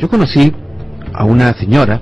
yo conocí a una señora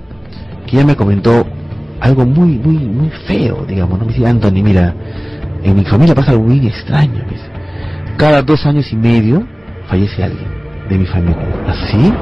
que ya me comentó algo muy, muy, muy feo, digamos, ¿no? Me dice, Anthony, mira, en mi familia pasa algo muy extraño. Cada dos años y medio fallece alguien de mi familia. ¿Así?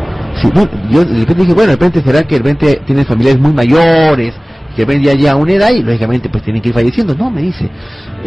Sí, bueno, yo de repente dije, bueno, de repente será que de repente tienen familiares muy mayores, que ven ya una edad y lógicamente pues tienen que ir falleciendo. No, me dice,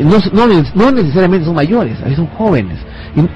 no, no, no necesariamente son mayores, a veces son jóvenes,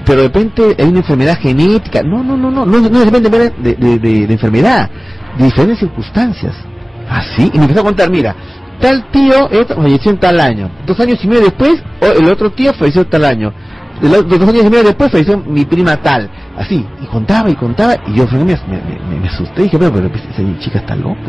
pero de repente hay una enfermedad genética. No, no, no, no, no, no de, de, enfermedad, de diferentes circunstancias. Así, y me empezó a contar, mira, tal tío falleció en tal año, dos años y medio después, el otro tío falleció en tal año, dos años y medio después falleció mi prima tal, así, y contaba y contaba, y yo me, asusté, dije, pero, pero pues, esa chica está loca,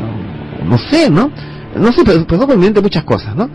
no sé, ¿no? No sé, pero muchas cosas, ¿no?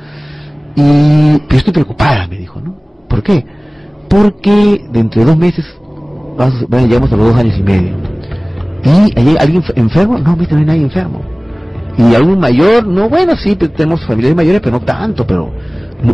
Y, pero estoy preocupada, me dijo, ¿no? ¿Por qué? Porque dentro de dos meses, bueno, llegamos a los dos años y medio, y ¿hay alguien enfermo? No, viste, no hay enfermo y algún mayor, no, bueno, sí, tenemos familiares mayores, pero no tanto, pero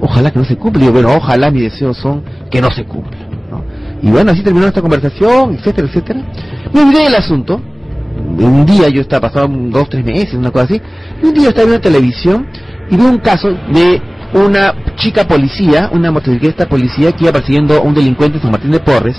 ojalá que no se cumpla. Y yo, bueno, ojalá mis deseos son que no se cumplan. ¿no? Y bueno, así terminó esta conversación, etcétera, etcétera. Me olvidé del asunto. Un día yo estaba, pasaban dos, tres meses, una cosa así. Y un día estaba viendo televisión y vi un caso de una chica policía, una motocicleta policía que iba persiguiendo a un delincuente en San Martín de Porres.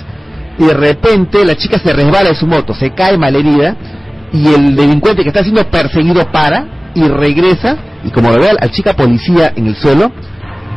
Y de repente la chica se resbala de su moto, se cae malherida y el delincuente que está siendo perseguido para y regresa y como lo ve al, al chica policía en el suelo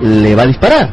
le va a disparar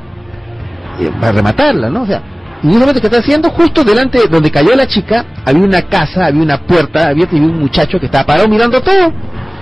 eh, va a rematarla no o sea y ese momento que está haciendo justo delante de donde cayó la chica había una casa había una puerta había, había un muchacho que estaba parado mirando todo.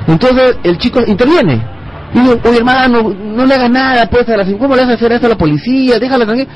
Entonces el chico interviene. Y dice oye hermano no le hagas nada pues a la ¿cómo le vas a hacer esto a la policía déjala tranquila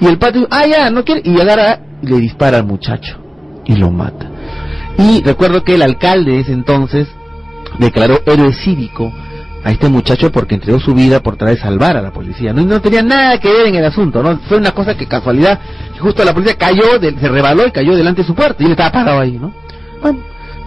y el patio ah ya no quiere y agarra y le dispara al muchacho y lo mata. Y recuerdo que el alcalde de ese entonces declaró héroe cívico a este muchacho porque entregó su vida por tratar de salvar a la policía. No, no tenía nada que ver en el asunto, ¿no? Fue una cosa que casualidad, justo la policía cayó, de- se rebaló y cayó delante de su puerta y él estaba parado ahí, ¿no? Bueno,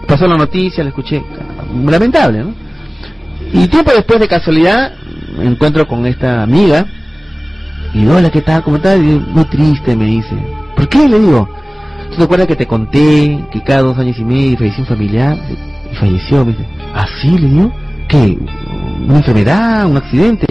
pasó la noticia, la escuché, lamentable, ¿no? Y tiempo después de casualidad me encuentro con esta amiga y hola, ¿qué tal? ¿Cómo estás? Muy triste, me dice. ¿Por qué? Le digo. ¿Tú te acuerdas que te conté que cada dos años y medio falleció un familiar? Y falleció, me dice. ¿Ah, sí? Le digo. ¿Qué? ¿Una enfermedad? ¿Un accidente?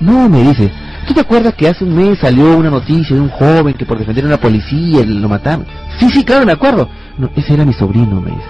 No, me dice. ¿Tú te acuerdas que hace un mes salió una noticia de un joven que por defender a una policía lo mataron? Sí, sí, claro, me acuerdo. No, ese era mi sobrino, me dice.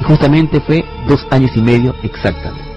Y justamente fue dos años y medio exactamente.